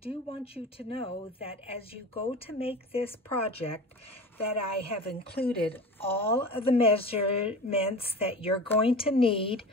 Do want you to know that as you go to make this project, that I have included all of the measurements that you're going to need,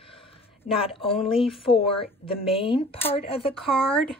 not only for the main part of the card,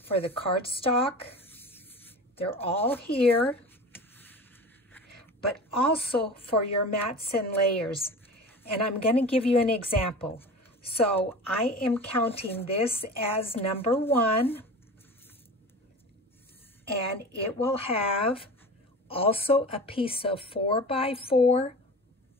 for the cardstock, they're all here, but also for your mats and layers. And I'm going to give you an example. So I am counting this as number one and it will have also a piece of 4 by 4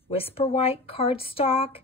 Whisper White cardstock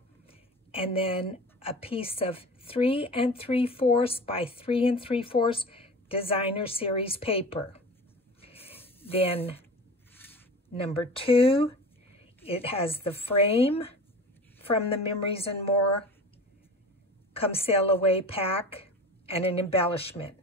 and then a piece of 3 and 3 fourths by 3 and 3 fourths designer series paper. Then number two, it has the frame from the Memories and More Come Sail Away pack and an embellishment.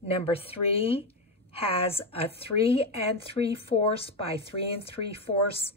Number three, has a three and three fourths by three and three fourths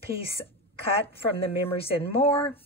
piece cut from the Memories and More.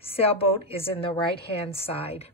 Sailboat is in the right-hand side.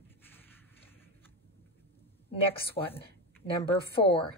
Next one, number four.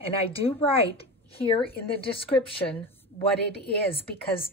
And I do write here in the description what it is because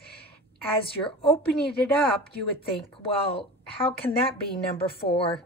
as you're opening it up, you would think, well, how can that be number four?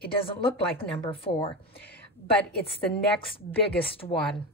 It doesn't look like number four but it's the next biggest one.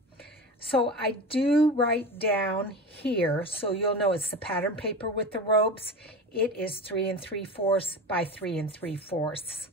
So I do write down here, so you'll know it's the pattern paper with the ropes. It is three and three fourths by three and three fourths.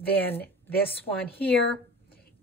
Then this one here,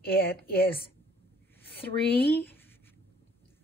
it is three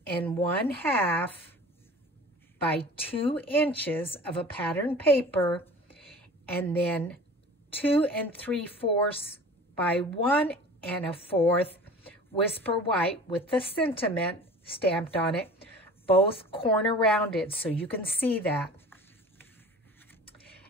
and one half by two inches of a pattern paper, and then two and three fourths by one and a fourth Whisper White with the sentiment stamped on it, both corner rounded, so you can see that.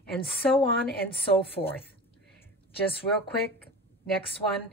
And so on and so forth. Just real quick, next one,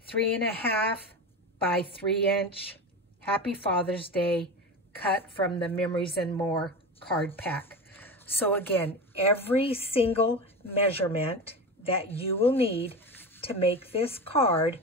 three and a half by three inch, Happy Father's Day, cut from the Memories and More card pack. So again, every single measurement that you will need to make this card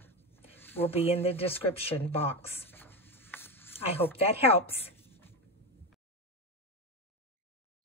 will be in the description box. I hope that helps.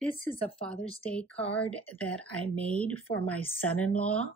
This is a Father's Day card that I made for my son-in-law.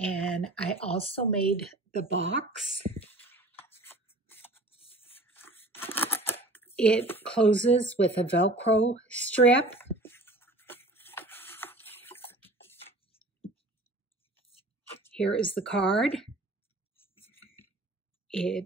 And I also made the box. It closes with a Velcro strip Here is the card. It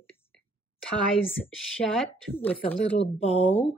ties shut with a little bow.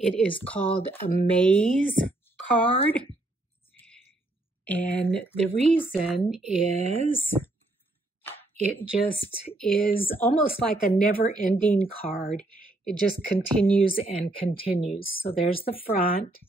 It is called a maze card. And the reason is it just is almost like a never ending card. It just continues and continues. So there's the front.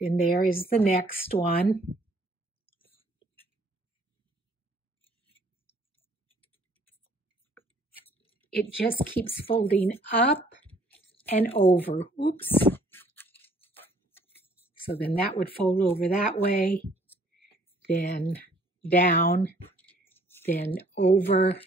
Then there is the next one. it just keeps folding up and over. Oops. So then that would fold over that way, then down, then over,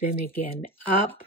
then again up,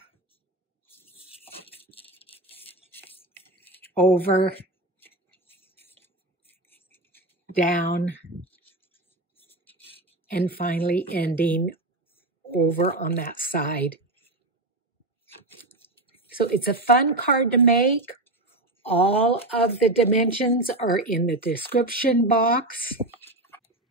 over, down, and finally ending over on that side. So it's a fun card to make. All of the dimensions are in the description box.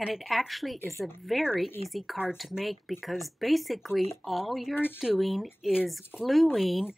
And it actually is a very easy card to make because basically all you're doing is gluing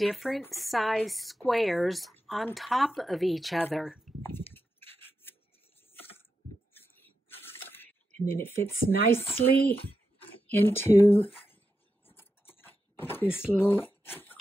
different size squares on top of each other. And then it fits nicely into this little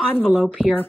envelope here.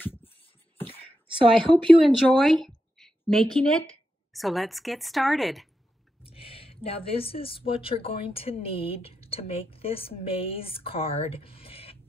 So I hope you enjoy making it. So let's get started. Now this is what you're going to need to make this maze card.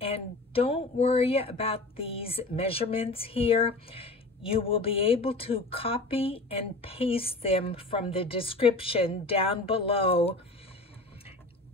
And don't worry about these measurements here. you will be able to copy and paste them from the description down below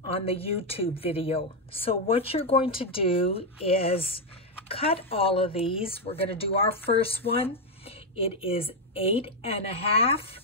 on the YouTube video. So what you're going to do is cut all of these. We're going to do our first one. It is eight and a half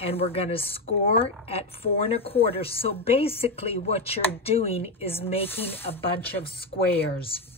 and we're going to score at four and a quarter. So basically what you're doing is making a bunch of squares.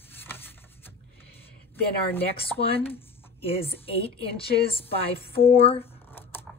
Then our next one is eight inches by four.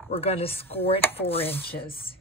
We're going to score it four inches.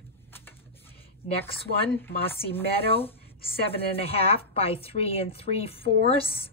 Next one, Mossy Meadow, seven and a half by three and three fourths.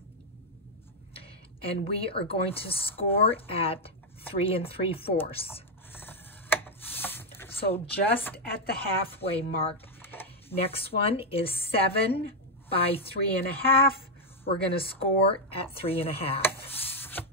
And we are going to score at three and three fourths. So just at the halfway mark. Next one is seven by three and a half. We're gonna score at three and a half.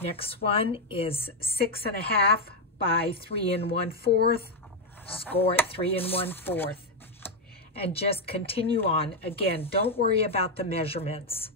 Next one is six and a half by three and one fourth. Score at three and one fourth. And just continue on. Again, don't worry about the measurements.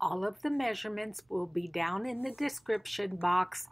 All of the measurements will be down in the description box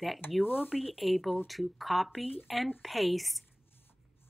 that you will be able to copy and paste.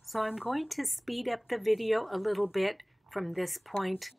So I'm going to speed up the video a little bit from this point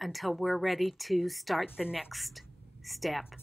until we're ready to start the next step.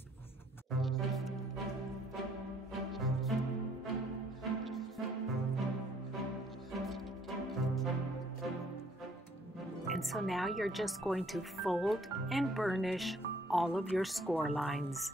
And so now you're just going to fold and burnish all of your score lines.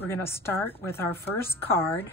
We're going to start with our first card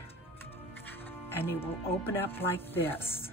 and it will open up like this.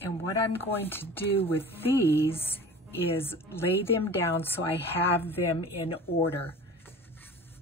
And what I'm going to do with these is lay them down so I have them in order.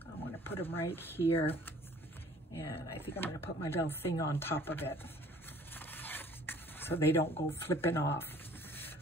I want to put them right here. And I think I'm going to put my little thing on top of it so they don't go flipping off.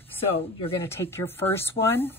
So you're going to take your first one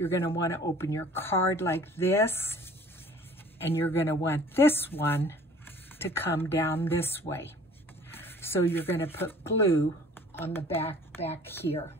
you're going to want to open your card like this, and you're going to want this one to come down this way. So you're going to put glue on the back, back here.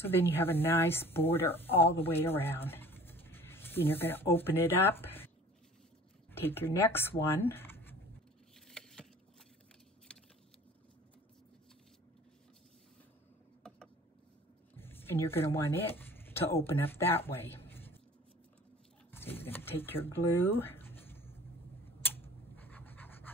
So then you have a nice border all the way around. Then you're going to open it up. Take your next one. And you're going to want it to open up that way. So you're going to take your glue,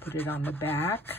put it on the back.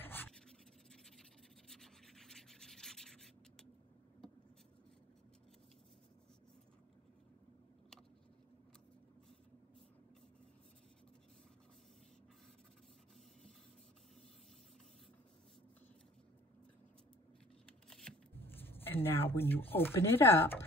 And now when you open it up,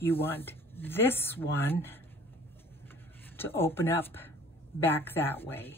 you want this one to open up back that way.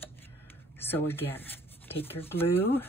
So again, take your glue.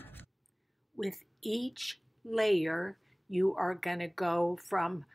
With each layer, you are going to go from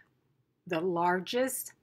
the largest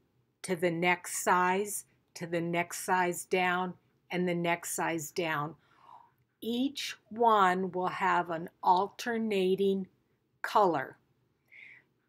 to the next size, to the next size down, and the next size down. each one will have an alternating color.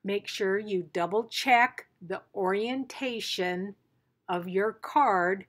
Make sure you double check the orientation of your card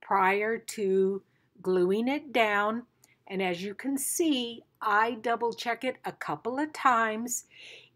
prior to gluing it down. And as you can see, I double check it a couple of times.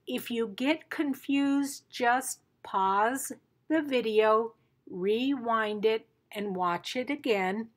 If you get confused, just pause the video, rewind it, and watch it again.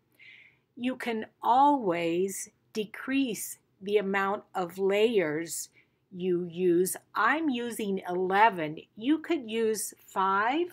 You can always decrease the amount of layers you use. I'm using 11. You could use 5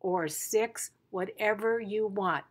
or 6, whatever you want.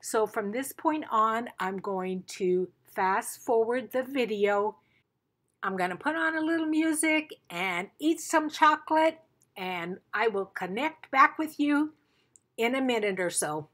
So from this point on, I'm going to fast forward the video. I'm going to put on a little music and eat some chocolate and I will connect back with you in a minute or so.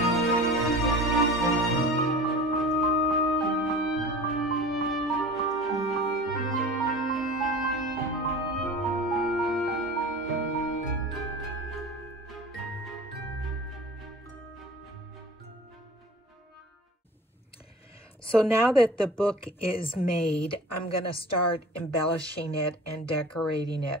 So now that the book is made, I'm going to start embellishing it and decorating it.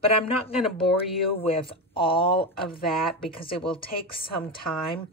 But I'm not going to bore you with all of that because it will take some time.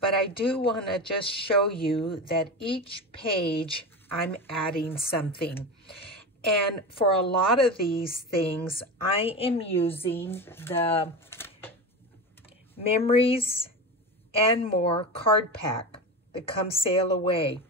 But I do want to just show you that each page I'm adding something. And for a lot of these things, I am using the Memories and More card pack that comes sail away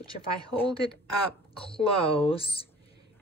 which if I hold it up close,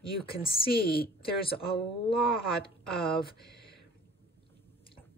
you can see there's a lot of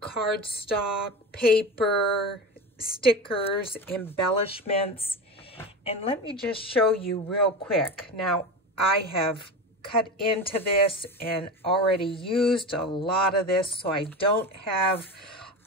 cardstock, paper, stickers, embellishments. And let me just show you real quick. Now, I have cut into this and already used a lot of this, so I don't have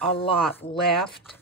a lot left.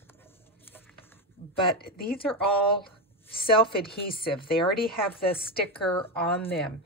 But these are all self-adhesive. They already have the sticker on them.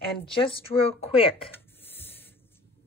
And just real quick,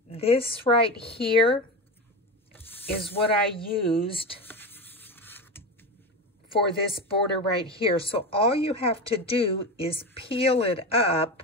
this right here is what I used for this border right here. So all you have to do is peel it up.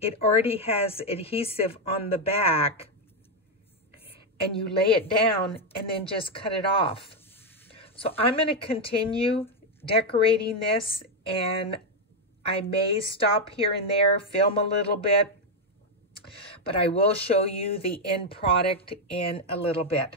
It already has adhesive on the back and you lay it down and then just cut it off. So I'm going to continue decorating this and I may stop here and there, film a little bit, but I will show you the end product in a little bit.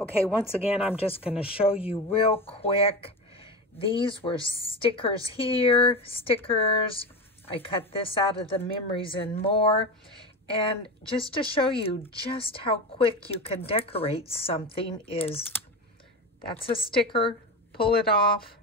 Okay, once again, I'm just going to show you real quick. These were stickers here, stickers. I cut this out of the Memories and More. And just to show you just how quick you can decorate something is, that's a sticker, pull it off,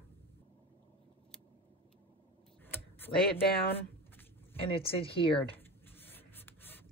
lay it down, and it's adhered.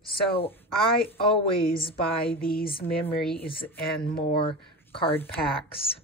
So I always buy these memories and more card packs.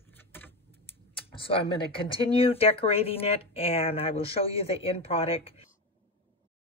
So I'm going to continue decorating it and I will show you the end product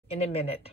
in a minute.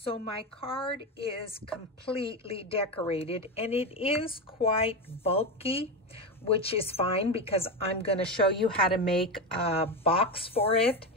So my card is completely decorated and it is quite bulky, which is fine because I'm going to show you how to make a box for it.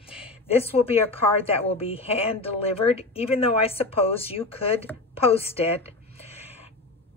This will be a card that will be hand delivered, even though I suppose you could post it.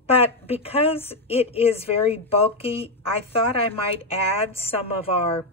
But because it is very bulky, I thought I might add some of our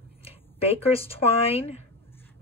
baker's twine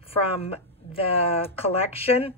from the collection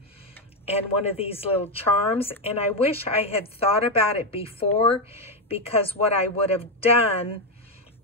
and one of these little charms. And I wish I had thought about it before because what I would have done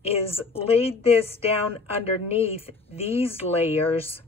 is laid this down underneath these layers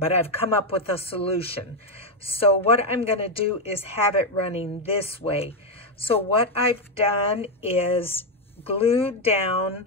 but I've come up with a solution. So what I'm going to do is have it running this way. So what I've done is glued down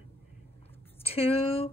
two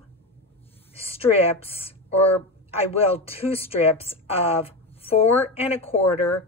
strips, or I will, two strips of four and a quarter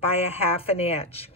by a half an inch.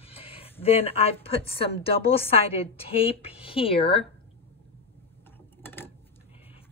Then I've put some double-sided tape here,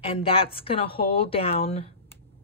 and that's going to hold down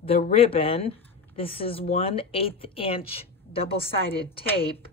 the ribbon. This is 1 8 inch double-sided tape.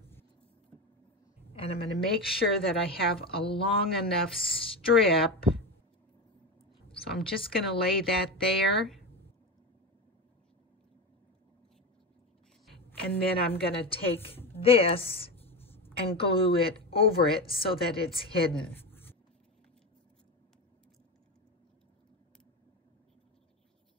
And I'm going to make sure that I have a long enough strip. So I'm just going to lay that there. And then I'm going to take this and glue it over it so that it's hidden.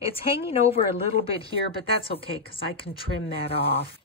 It's hanging over a little bit here, but that's okay because I can trim that off.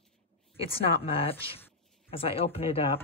It's not much. As I open it up,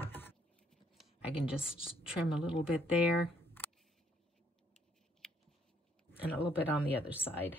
I can just trim a little bit there and a little bit on the other side.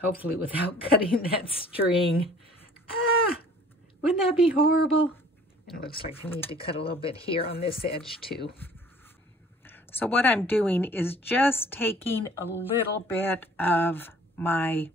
Hopefully without cutting that string. Ah, wouldn't that be horrible? And it looks like I need to cut a little bit here on this edge too. So what I'm doing is just taking a little bit of my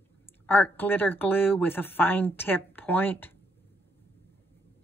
art glitter glue with a fine tip point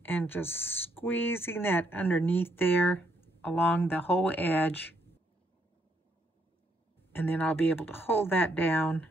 and just squeezing that underneath there along the whole edge. And then I'll be able to hold that down.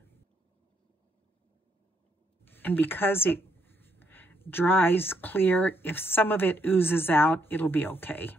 And because it dries clear, if some of it oozes out, it'll be okay.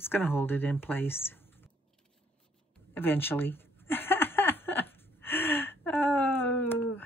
It's going to hold it in place eventually. oh.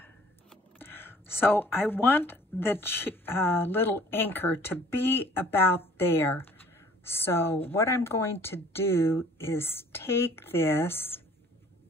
So I want the uh, little anchor to be about there. So what I'm going to do is take this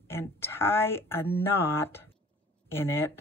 and tie a knot in it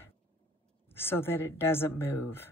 so that it doesn't move.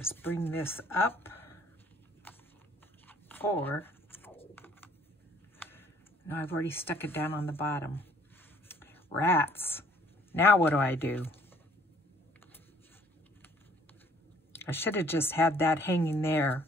Just bring this up or, no, I've already stuck it down on the bottom. Rats. Now what do I do? I should have just had that hanging there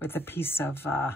with a piece of, uh,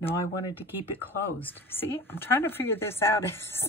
no, I wanted to keep it closed. See, I'm trying to figure this out as,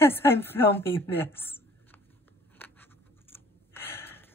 as I'm filming this.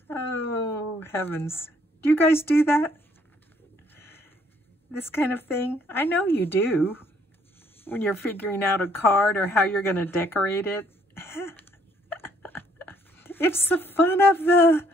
Oh, heavens. Do you guys do that? This kind of thing? I know you do. When you're figuring out a card or how you're going to decorate it. it's the fun of the,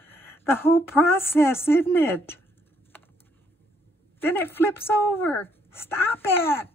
the whole process, isn't it? Then it flips over. Stop it.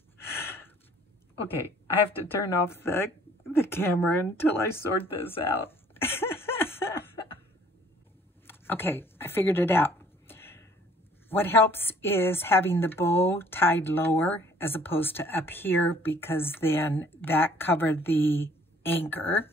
okay, I have to turn off the, the camera until I sort this out. okay, I figured it out. What helps is having the bow tied lower as opposed to up here because then that covered the anchor.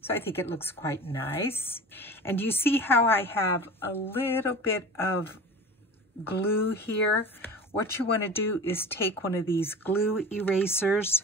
So I think it looks quite nice. And you see how I have a little bit of glue here? What you want to do is take one of these glue erasers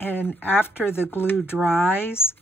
and after the glue dries,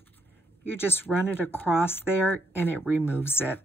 you just run it across there and it removes it.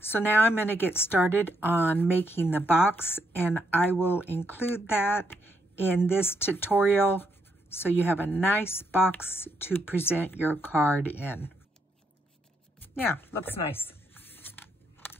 So now I'm going to get started on making the box and I will include that in this tutorial so you have a nice box to present your card in. Yeah, looks nice.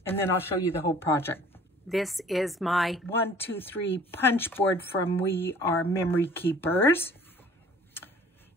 And then I'll show you the whole project. This is my one, two, three punch board from We Are Memory Keepers.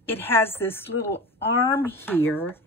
It has this little arm here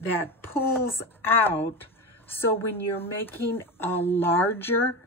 that pulls out. So when you're making a larger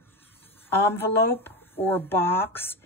envelope or box,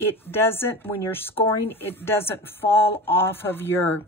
it doesn't, when you're scoring, it doesn't fall off of your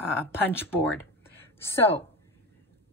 uh, punch board. So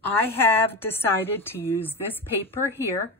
I have decided to use this paper here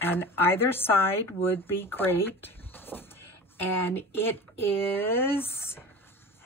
and either side would be great. And it is,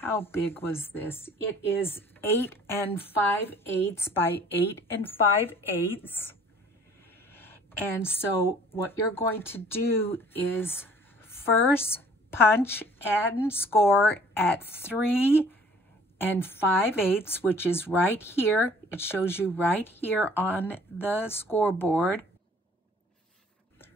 how big was this? It is 8 and 5 eighths by 8 and 5 eighths. And so what you're going to do is first punch and score at 3 and 5 eighths, which is right here. It shows you right here on the scoreboard.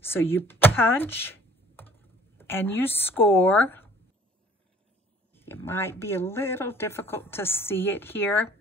So you punch and you score. It might be a little difficult to see it here.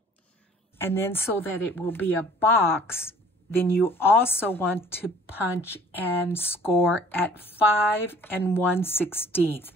And then so that it will be a box, then you also want to punch and score at 5 and 1 16th.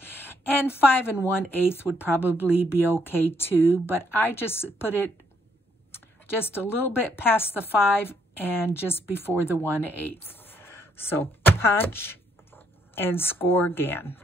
And 5 and 1 8th would probably be okay too, but I just put it just a little bit past the 5 and just before the 1 8th. So punch and score again.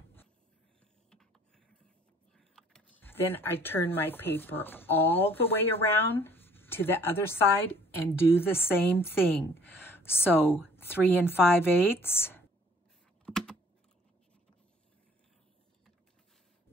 Then I turn my paper all the way around to the other side and do the same thing. So three and five eighths.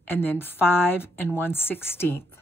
And then five and one sixteenth.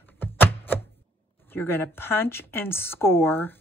You're gonna punch and score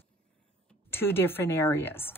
two different areas.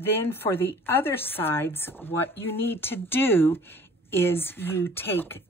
Then for the other sides, what you need to do is you take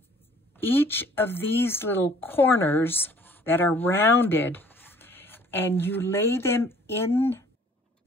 each of these little corners that are rounded and you lay them in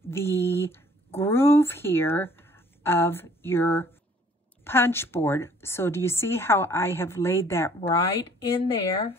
the groove here of your punch board. So do you see how I have laid that right in there?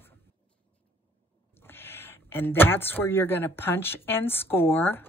And that's where you're going to punch and score.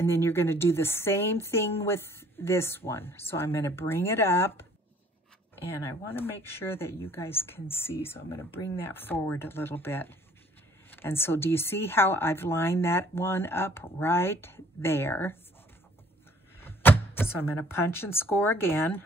And then you're going to do the same thing with this one. So I'm going to bring it up. And I want to make sure that you guys can see. So I'm going to bring that forward a little bit. And so do you see how I've lined that one up right there? So I'm going to punch and score again.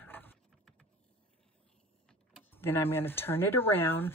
Then I'm going to turn it around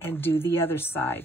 and do the other side.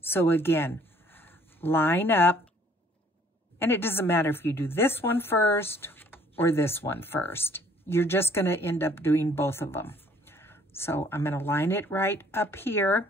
So again, line up. And it doesn't matter if you do this one first or this one first. You're just going to end up doing both of them. So I'm going to line it right up here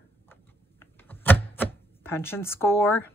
punch and score.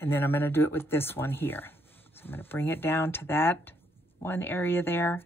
And then I'm going to do it with this one here. So I'm going to bring it down to that one area there.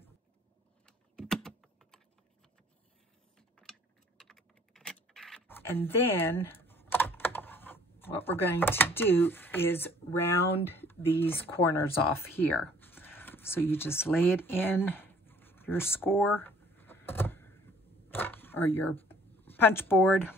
And then what we're going to do is round these corners off here. So you just lay it in your score or your punch board.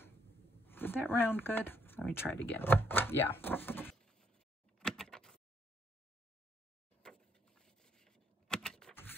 Did that round good? Let me try it again. Yeah.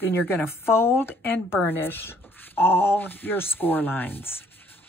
Then you're going to fold and burnish all your score lines,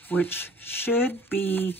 which should be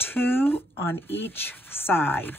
two on each side.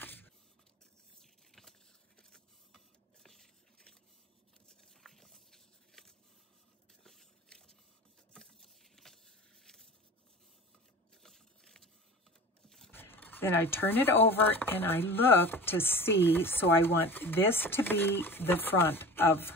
Then I turn it over and I look to see, so I want this to be the front of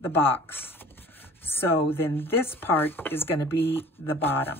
the box. So then this part is gonna be the bottom.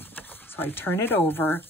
So I turn it over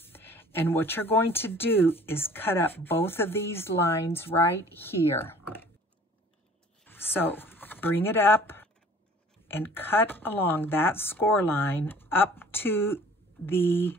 and what you're going to do is cut up both of these lines right here. So bring it up and cut along that score line up to the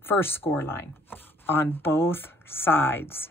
first score line on both sides.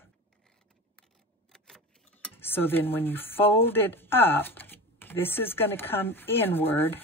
So then when you fold it up, this is going to come inward.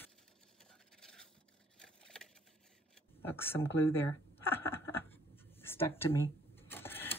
Look, some glue there. Stuck to me.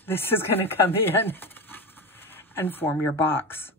This is going to come in and form your box.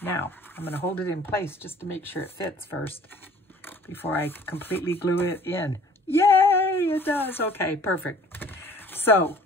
Now, I'm going to hold it in place just to make sure it fits first before I completely glue it in. Yay, it does. Okay, perfect. So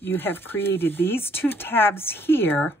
you have created these two tabs here,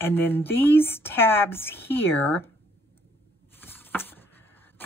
and then these tabs here,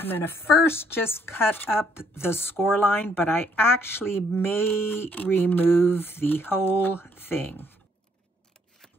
I'm going to first just cut up the score line, but I actually may remove the whole thing.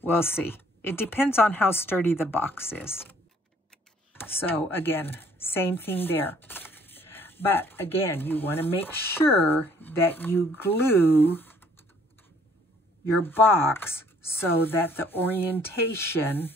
We'll see. It depends on how sturdy the box is. So again, same thing there. But again, you want to make sure that you glue your box so that the orientation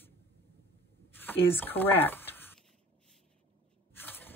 is correct.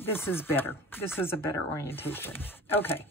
This is better. This is a better orientation. Okay,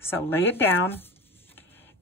so lay it down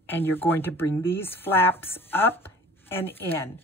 and you're going to bring these flaps up and in.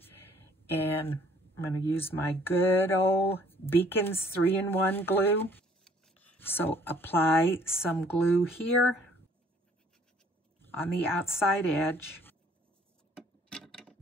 And I'm going to use my good old Beacon's 3-in-1 glue. So apply some glue here on the outside edge.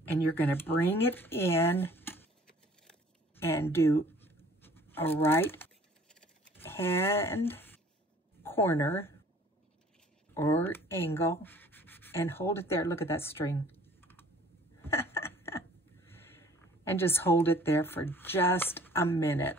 And you're going to bring it in and do a right hand corner or angle and hold it there. Look at that string. and just hold it there for just a minute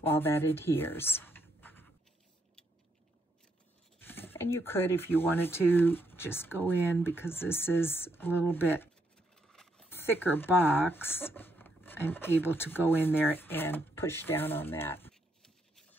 while that adheres. And you could, if you wanted to, just go in because this is a little bit thicker box. I'm able to go in there and push down on that.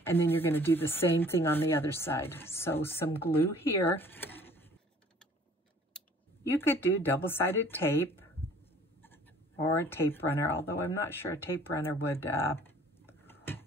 And then you're going to do the same thing on the other side. So some glue here. You could do double-sided tape or a tape runner, although I'm not sure a tape runner would uh,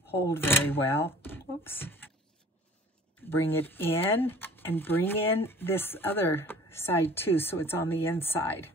hold very well. Whoops. Bring it in and bring in this other side too so it's on the inside.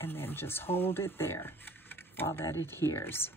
And then just hold it there while that adheres.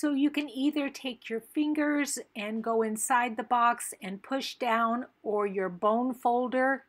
So you can either take your fingers and go inside the box and push down or your bone folder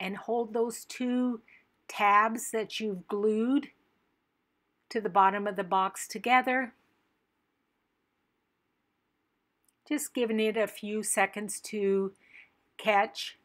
and hold those two tabs that you've glued to the bottom of the box together. Just giving it a few seconds to catch.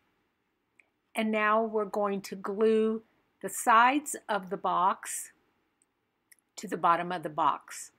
And now we're going to glue the sides of the box to the bottom of the box.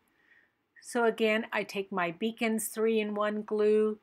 So again, I take my Beacon's 3-in-1 glue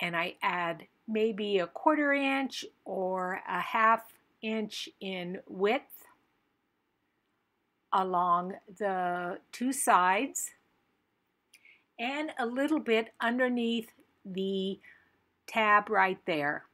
and I add maybe a quarter inch or a half inch in width along the two sides and a little bit underneath the tab right there.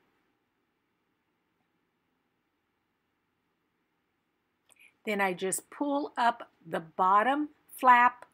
Then I just pull up the bottom flap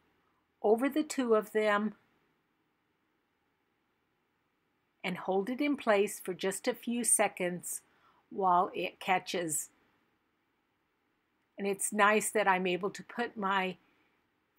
over the two of them and hold it in place for just a few seconds while it catches. And it's nice that I'm able to put my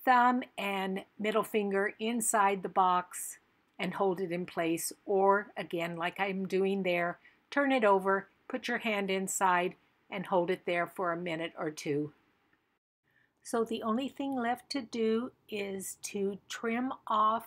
thumb and middle finger inside the box and hold it in place. Or again, like I'm doing there, turn it over, put your hand inside and hold it there for a minute or two. So the only thing left to do is to trim off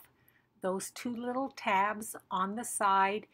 those two little tabs on the side.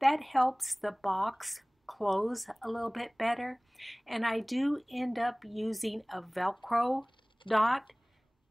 That helps the box close a little bit better. And I do end up using a Velcro dot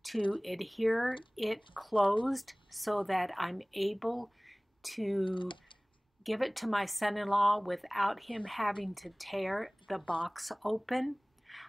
to adhere it closed so that I'm able to give it to my son-in-law without him having to tear the box open.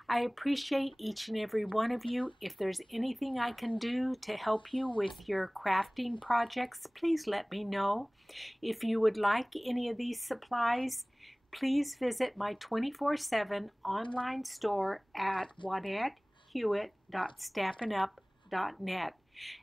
I appreciate each and every one of you. If there's anything I can do to help you with your crafting projects, please let me know. If you would like any of these supplies, please visit my 24-7 online store at juanettehewitt.stampinup.net.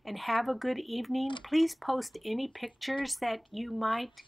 And have a good evening. Please post any pictures that you might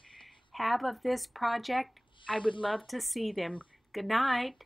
have of this project. I would love to see them. Good night.